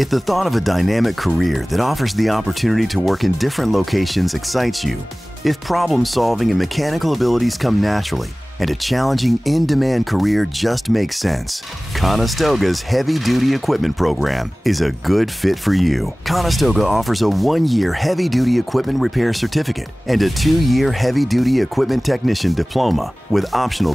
If the thought of a dynamic career that offers the opportunity to work in different locations excites you, if problem solving and mechanical abilities come naturally, and a challenging in-demand career just makes sense. Conestoga's Heavy Duty Equipment Program is a good fit for you. Conestoga offers a one-year Heavy Duty Equipment Repair Certificate and a two-year Heavy Duty Equipment Technician Diploma with optional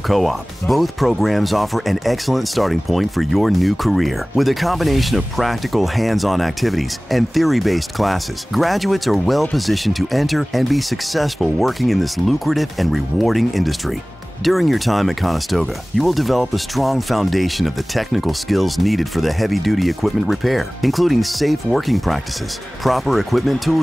co-op. Both programs offer an excellent starting point for your new career. With a combination of practical hands-on activities and theory-based classes, graduates are well positioned to enter and be successful working in this lucrative and rewarding industry. During your time at Conestoga, you will develop a strong foundation of the technical skills needed for the heavy-duty equipment repair, including safe working practices, proper equipment tool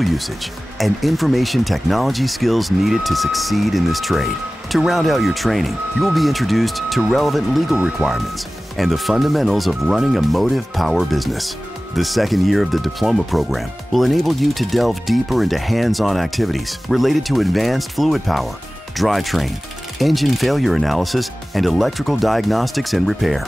usage, and information technology skills needed to succeed in this trade. To round out your training, you will be introduced to relevant legal requirements and the fundamentals of running a motive power business. The second year of the diploma program will enable you to delve deeper into hands-on activities related to advanced fluid power, drivetrain, engine failure analysis, and electrical diagnostics and repair.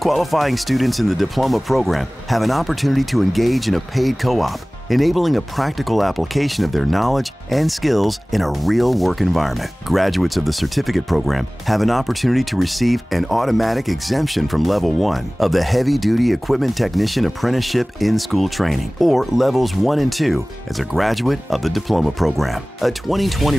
Qualifying students in the diploma program have an opportunity to engage in a paid co-op enabling a practical application of their knowledge and skills in a real work environment. Graduates of the certificate program have an opportunity to receive an automatic exemption from Level 1 of the Heavy Duty Equipment Technician Apprenticeship in-school training, or Levels 1 and 2 as a graduate of the diploma program. A 2020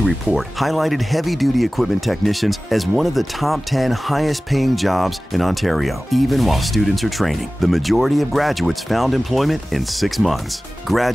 report highlighted heavy-duty equipment technicians as one of the top 10 highest paying jobs in Ontario, even while students are training. The majority of graduates found employment in six months.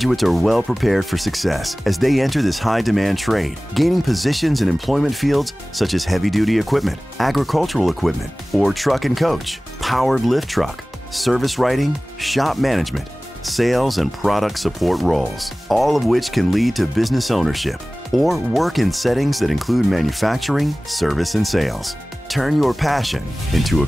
Graduates are well prepared for success as they enter this high demand trade, gaining positions in employment fields such as heavy duty equipment, agricultural equipment, or truck and coach, powered lift truck, service writing, shop management, sales, and product support roles, all of which can lead to business ownership or work in settings that include manufacturing, service, and sales. Turn your passion into a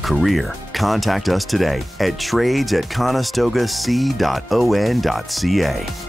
career. Contact us today at trades at conestogac.on.ca.